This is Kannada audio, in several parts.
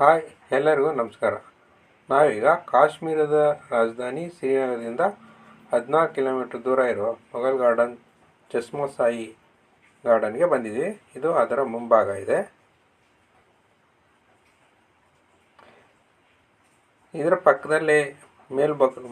ಹಾಯ್, ಎಲ್ಲರಿಗೂ ನಮಸ್ಕಾರ. ನಾವೀಗ ಕಾಶ್ಮೀರದ ರಾಜಧಾನಿ ಶ್ರೀನಗರದಿಂದ ಹದಿನಾಲ್ಕು ಕಿಲೋಮೀಟ್ರ್ ದೂರ ಇರೋ ಮೊಘಲ್ ಗಾರ್ಡನ್ ಚಸ್ಮೋ ಸಾಯಿ ಗಾರ್ಡನ್ಗೆ ಬಂದಿದ್ವಿ. ಇದು ಅದರ ಮುಂಭಾಗ ಇದೆ. ಇದರ ಪಕ್ಕದಲ್ಲಿ ಮೇಲ್ಭಾಗ,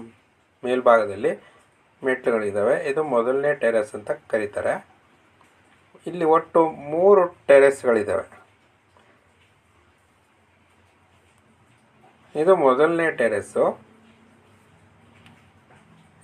ಮೇಲ್ಭಾಗದಲ್ಲಿ ಮೆಟ್ಲುಗಳಿದ್ದಾವೆ ಇದು ಮೊದಲನೇ ಟೆರೆಸ್ ಅಂತ ಕರೀತಾರೆ. ಇಲ್ಲಿ ಒಟ್ಟು ಮೂರು ಟೆರೆಸ್ಗಳಿದ್ದಾವೆ ಇದು ಮೊದಲನೇ ಟೆರೆಸ್ಸು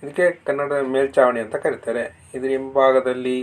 ಇದಕ್ಕೆ ಕನ್ನಡ ಮೇಲ್ಚಾವಣಿ ಅಂತ ಕರೀತಾರೆ. ಇದರ ಹಿಂಭಾಗದಲ್ಲಿ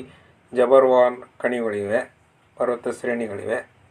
ಜಬರ್ವಾನ್ ಕಣಿಗಳಿವೆ ಪರ್ವತ ಶ್ರೇಣಿಗಳಿವೆ.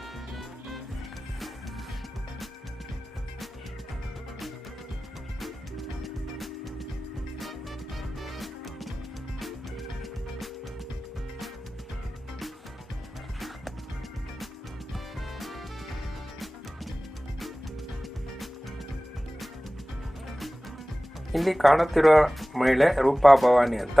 ಇಲ್ಲಿ ಕಾಣುತ್ತಿರುವ ಮಹಿಳೆ ರೂಪಾ ಭವಾನಿ ಅಂತ.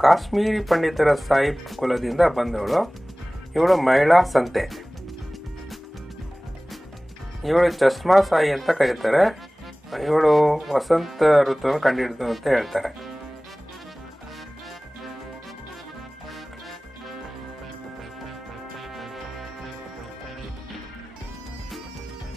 ಕಾಶ್ಮೀರಿ ಪಂಡಿತರ ಸಾಹಿಬ್ ಕುಲದಿಂದ ಬಂದವಳು. ಇವಳು ಮಹಿಳಾ ಸಂತೆ. ಇವಳು ಚಸ್ಮಾ ಸಾಯಿ ಅಂತ ಕರೀತಾರೆ. ಇವಳು ವಸಂತ ಋತುವನ್ನು ಕಂಡುಹಿಡಿದು ಅಂತ ಹೇಳ್ತಾರೆ.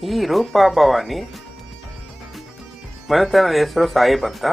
ಈ ರೂಪಾ ಭವಾನಿ ಮನೆತನದ ಹೆಸರು ಸಾಹಿಬ್ ಅಂತ.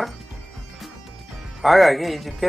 ಹಾಗಾಗಿ ಇದಕ್ಕೆ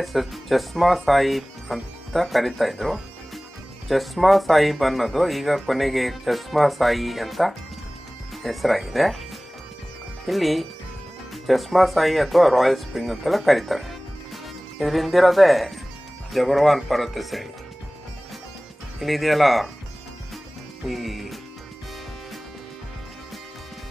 ಚಸ್ಮಾ ಸಾಹಿಬ್ ಅಂತ ಕರಿತಾ ಇದ್ರು. ಚಸ್ಮಾ ಸಾಹಿಬ್ ಅನ್ನೋದು ಈಗ ಕೊನೆಗೆ ಚಸ್ಮಾ ಸಾಯಿ ಅಂತ ಹೆಸರಾಗಿದೆ. ಇಲ್ಲಿ ಚಸ್ಮಾ ಸಾಯಿ ಅಥವಾ ರಾಯಲ್ ಸ್ಪ್ರಿಂಗ್ ಅಂತೆಲ್ಲ ಕರೀತಾರೆ. ಇದರಿಂದಿರೋದೇ ಜಬರ್ವಾನ್ ಪರ್ವತ ಶ್ರೇಣಿ. ಇಲ್ಲಿ ಇದೆಯಲ್ಲ, ಈ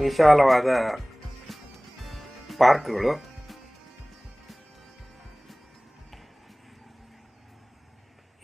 ವಿಶಾಲವಾದ ಪಾರ್ಕ್ಗಳು.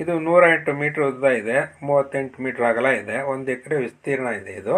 ಇದು ನೂರ ಎಂಟು ಮೀಟ್ರ್ ಉದ್ದ ಇದೆ, ಮೂವತ್ತೆಂಟು ಮೀಟ್ರ್ ಅಗಲ ಇದೆ, ಒಂದು ಎಕರೆ ವಿಸ್ತೀರ್ಣ ಇದೆ ಇದು.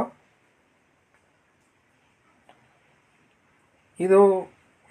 ಇದು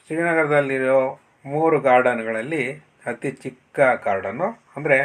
ಶ್ರೀನಗರದಲ್ಲಿರೋ ಮೂರು ಗಾರ್ಡನ್ಗಳಲ್ಲಿ ಅತಿ ಚಿಕ್ಕ ಗಾರ್ಡನ್ನು, ಅಂದರೆ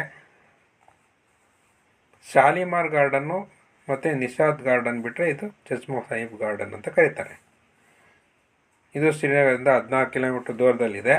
ಶಾಲಿಮಾರ್ ಗಾರ್ಡನ್ನು ಮತ್ತು ನಿಷಾದ್ ಗಾರ್ಡನ್ ಬಿಟ್ಟರೆ ಇದು ಚಸ್ಮೋ ಸಾಹಿಬ್ ಗಾರ್ಡನ್ ಅಂತ ಕರೀತಾರೆ. ಇದು ಶ್ರೀನಗರದಿಂದ ಹದಿನಾಲ್ಕು ಕಿಲೋಮೀಟ್ರ್ ದೂರದಲ್ಲಿದೆ.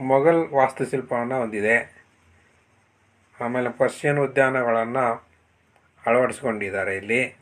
ಮೊಘಲ್ ವಾಸ್ತುಶಿಲ್ಪವನ್ನು ಹೊಂದಿದೆ. ಆಮೇಲೆ ಪರ್ಷಿಯನ್ ಉದ್ಯಾನಗಳನ್ನು ಅಳವಡಿಸ್ಕೊಂಡಿದ್ದಾರೆ ಇಲ್ಲಿ.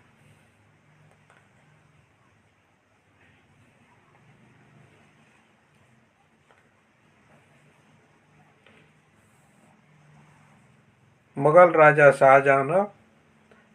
ಮೊಘಲ್ ರಾಜ ಶಹಜಹಾನು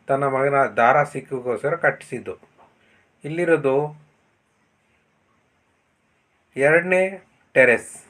ತನ್ನ ಮಗನ ದಾರಾ ಸಿಕ್ಕಿಗೋಸ್ಕರ ಕಟ್ಟಿಸಿದ್ದು. ಇಲ್ಲಿರೋದು ಎರಡನೇ ಟೆರೆಸ್.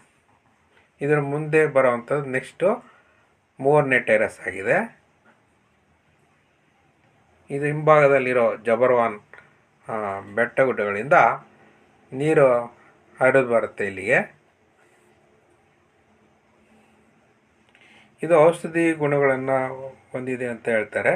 ಇದರ ಮುಂದೆ ಬರೋವಂಥದ್ದು ನೆಕ್ಸ್ಟು ಮೂರನೇ ಟೆರೆಸ್ ಆಗಿದೆ. ಇದು ಹಿಂಭಾಗದಲ್ಲಿರೋ ಜಬರ್ವಾನ್ ಬೆಟ್ಟ ಗುಡ್ಡಗಳಿಂದ ನೀರು ಹರಿದು ಬರುತ್ತೆ ಇಲ್ಲಿಗೆ. ಇದು ಔಷಧಿ ಗುಣಗಳನ್ನು ಹೊಂದಿದೆ ಅಂತ ಹೇಳ್ತಾರೆ.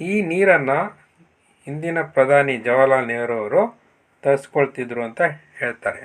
ಈ ನೀರನ್ನು ಹಿಂದಿನ ಪ್ರಧಾನಿ ಜವಾಹರ್ಲಾಲ್ ನೆಹರು ಅವರು ತರಿಸ್ಕೊಳ್ತಿದ್ರು ಅಂತ ಹೇಳ್ತಾರೆ.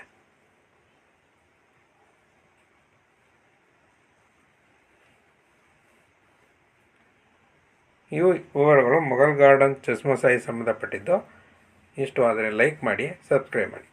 ಇವು ವಿವರಗಳು ಮೊಘಲ್ ಗಾರ್ಡನ್ ಚಸ್ಮಸಾಯಿ ಸಂಬಂಧಪಟ್ಟಿದ್ದು. ಇಷ್ಟು ಆದರೆ ಲೈಕ್ ಮಾಡಿ, ಸಬ್ಸ್ಕ್ರೈಬ್ ಮಾಡಿ.